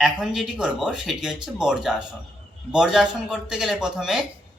এখন যেটি করব, সেটি হচ্ছে বর্জাসন। বর্জাসন করতে গেলে প্রথমে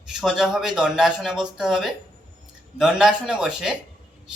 সোজাভাবে দণ্ডাসনে বসতে হবে। দণ্ডাসনে বসে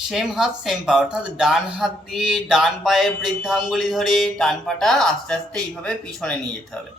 সেম হাত সেম পা অর্থাৎ ডান হাত দিয়ে ডান পায়ের বৃদ্ধাঙ্গুলি ধরে ডান পাটা আস্তে আস্তে এইভাবে পিছনে নিয়ে যেতে হবে।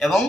এবং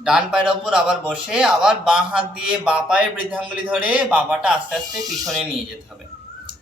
ডান পায়ের ওপর আবার বসে আবার বাঁ হাত দিয়ে বাঁ পায়ের বৃদ্ধাঙ্গুলি ধরে বাঁ পাটা আস্তে আস্তে পিছনে নিয়ে যেতে হবে।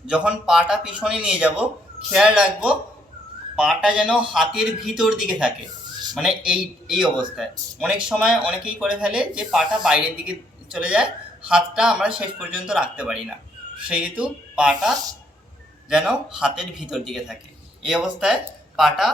যখন পাটা পিছনে নিয়ে যাব, খেয়াল রাখব পাটা যেন হাতের ভিতর দিকে থাকে। মানে এই এই অবস্থায়। অনেক সময় অনেকেই করে ফেলে যে পাটা বাইরের দিকে চলে যায়, হাতটা আমরা শেষ পর্যন্ত রাখতে পারি না। সেহেতু পাটা যেন হাতের ভিতর দিকে থাকে। এই অবস্থায় পাটা,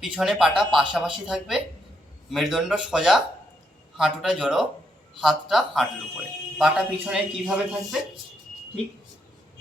পিছনে পাটা পাশাপাশি থাকবে। মেরুদণ্ড সোজা, হাঁটুটা জড়ো, হাতটা হাঁটুর উপরে। পাটা পিছনে কীভাবে থাকবে? ঠিক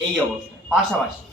এই অবস্থায়, পাশাপাশি।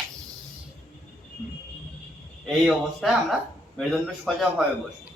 এই অবস্থায় আমরা মেরুদণ্ড সোজা সোজাভাবে বসবো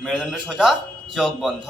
মেরুদণ্ড সোজা, চোখ বন্ধ।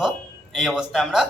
এই অবস্থায় আমরা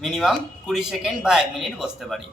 মিনিমাম কুড়ি সেকেন্ড বা এক মিনিট বসতে পারি।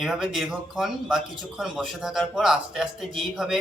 এইভাবে দীর্ঘক্ষণ বা কিছুক্ষণ বসে থাকার পর আস্তে আস্তে যেইভাবে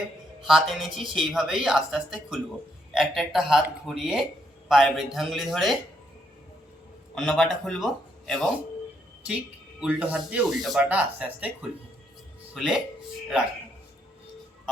হাত এনেছি, সেইভাবেই আস্তে আস্তে খুলবো। একটা একটা হাত ঘুরিয়ে পায়ের বৃদ্ধাঙ্গুলি ধরে অন্য পাটা খুলবো এবং ঠিক উল্টো হাত দিয়ে উল্টো পাটা আস্তে আস্তে খুলবো খুলে রাখব।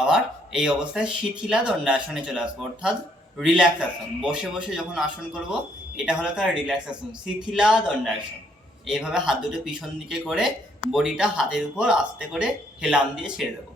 আবার এই অবস্থায় শিথিলা দণ্ডাসনে চলে আসব, অর্থাৎ রিল্যাক্স আসন বসে বসে যখন আসন করব, এটা হলো তার রিল্যাক্স আসন শিথিলা দণ্ডাসন। এইভাবে হাত দুটো পিছন দিকে করে বডিটা হাতের উপর আস্তে করে হেলাম দিয়ে ছেড়ে দেবো।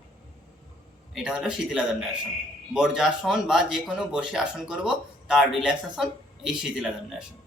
এটা হলো শিথিলা দণ্ডাসন। বর্জাসন বা যে কোনো বসে আসন করব, তার রিল্যাক্সেশন এই শিথিলা দণ্ডাসন।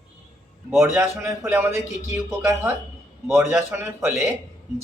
বর্জাসনের ফলে আমাদের কি কি উপকার হয়? বর্জাসনের ফলে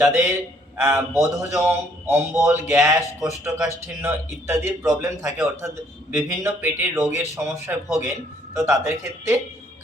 যাদের বদহজম অম্বল, গ্যাস, কোষ্ঠকাঠিন্য ইত্যাদির প্রবলেম থাকে, অর্থাৎ বিভিন্ন পেটের রোগের সমস্যায় ভোগেন, তো তাদের ক্ষেত্রে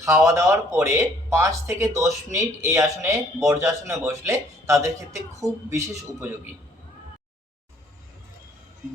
খাওয়া দাওয়ার পরে পাঁচ থেকে দশ মিনিট এই আসনে বর্জাসনে বসলে তাদের ক্ষেত্রে খুব বিশেষ উপযোগী।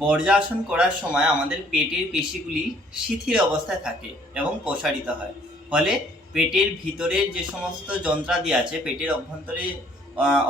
বর্জাসন করার সময় আমাদের পেটের পেশিগুলি শিথিল অবস্থায় থাকে এবং প্রসারিত হয়। ফলে পেটের ভিতরের যে সমস্ত যন্ত্রাদি আছে, পেটের অভ্যন্তরে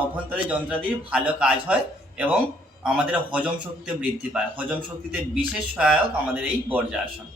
অভ্যন্তরে যন্ত্রাদির ভালো কাজ হয় এবং আমাদের হজম শক্তিতে বৃদ্ধি পায়। হজম শক্তিতে বিশেষ সহায়ক আমাদের এই বর্জাসন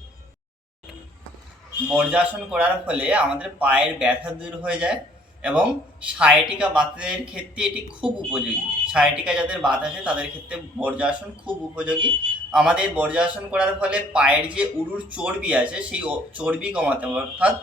বর্জাসন করার ফলে আমাদের পায়ের ব্যথা দূর হয়ে যায় এবং সায়াটিকা বাতের ক্ষেত্রে এটি খুব উপযোগী। সায়াটিকা যাদের বাত আছে তাদের ক্ষেত্রে বর্জাসন খুব উপযোগী। আমাদের বর্জাসন করার ফলে পায়ের যে উরুর চর্বি আছে, সেই চর্বি কমাতে অর্থাৎ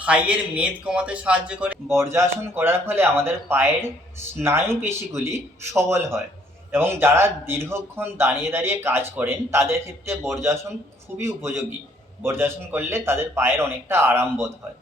থাইয়ের মেদ কমাতে সাহায্য করে। বর্জাসন করার ফলে আমাদের পায়ের স্নায়ু পেশিগুলি সবল হয় এবং যারা দীর্ঘক্ষণ দাঁড়িয়ে দাঁড়িয়ে কাজ করেন, তাদের ক্ষেত্রে বর্জাসন খুবই উপযোগী। বর্জাসন করলে তাদের পায়ের অনেকটা আরাম বোধ হয়।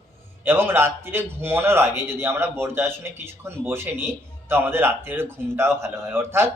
এবং রাত্রিরে ঘুমানোর আগে যদি আমরা বর্জাসনে কিছুক্ষণ বসে নিই, তো আমাদের রাত্রির ঘুমটাও ভালো হয়। অর্থাৎ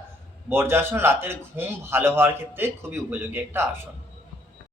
বর্জাসন রাতের ঘুম ভালো হওয়ার ক্ষেত্রে খুবই উপযোগী একটা আসন।